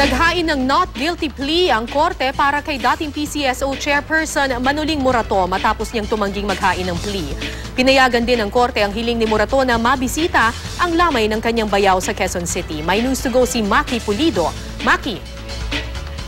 Naghain ng not guilty plea ang korte para kay dating PCSO chairperson Manuling Murato matapos niyang tumangging maghain ng plea. Pinayagan din ng korte ang hiling ni Murato na mabisita ang lamay ng kanyang bayaw sa Quezon City. May news to go si Maki Pulido. Maki.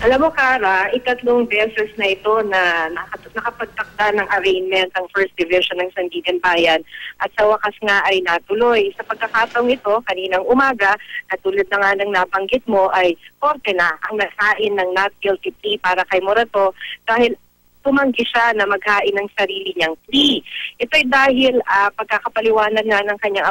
Alam mo, Kara, ikatlong beses na ito na nakapagtakda ng arraignment ang First Division ng Sandigan Bayan at sa wakas nga ay natuloy. Sa pagkakataong ito, kaninang umaga, at na nga ng nabanggit mo, ay korte na ang nasain ng not guilty plea para kay Morato dahil tumanggi siya na maghain ng sarili niyang plea. Ito'y dahil uh, pagkakapaliwanag nga ng kanyang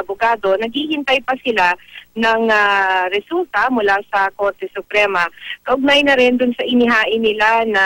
abogado, naghihintay pa sila ng uh, resulta mula sa Korte Suprema. Kaugnay na rin dun sa inihain nila na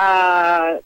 uh,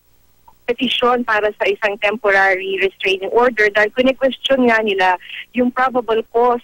petisyon para sa isang temporary restraining order dahil kuni-question nga nila yung probable cause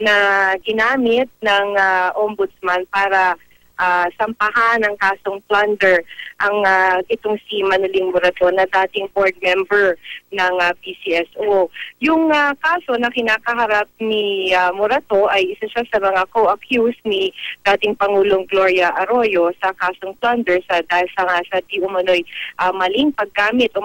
na ginamit ng uh, ombudsman para uh, sampahan ng kasong plunder ang uh, itong si Manuling Murato na dating board member ng uh, PCSO. Yung uh, kaso na kinakaharap ni uh, Murato ay isa siya sa mga co-accused ni dating Pangulong Gloria Arroyo sa kasong plunder sa dahil sa nga sa di umano'y uh, maling paggamit o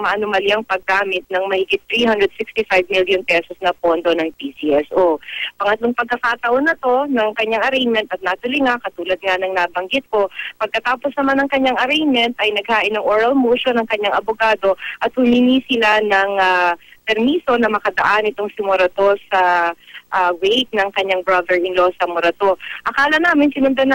mali ang paggamit ng mahigit 365 million pesos na pondo ng PCSO. Pangatlong pagkakataon na to ng kanyang arraignment at natuloy nga katulad nga ng nabang nabanggit ko. Pagkatapos naman ng kanyang arraignment ay naghain ng oral motion ng kanyang abogado at humingi sila ng uh, permiso na makadaan itong si Morato sa uh, wake ng kanyang brother-in-law sa Morato. Akala namin, sinundan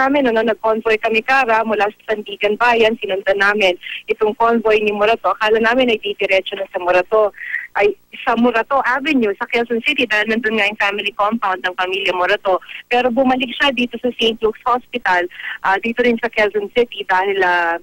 namin, ano, nag-convoy kami kara mula sa Sandigan Bayan, sinundan namin itong convoy ni Morato. Akala namin ay didiretso na sa Morato ay sa Morato Avenue sa Quezon City dahil nandun nga yung family compound ng pamilya Morato. Pero bumalik siya dito sa St. Luke's Hospital, uh, dito rin sa Quezon City dahil uh,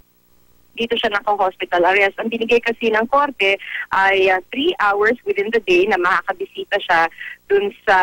dito siya naka-hospital arrest. Ang binigay kasi ng korte ay 3 uh, hours within the day na makakabisita siya dun sa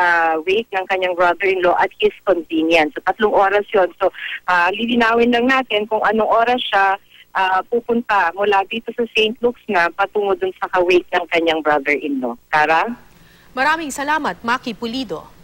wake ng kanyang brother-in-law at his convenience. So tatlong oras yon So uh, lilinawin lang natin kung anong oras siya uh, pupunta mula dito sa St. Luke's na patungo dun sa kawake ng kanyang brother-in-law. Kara? Maraming salamat, Maki Pulido.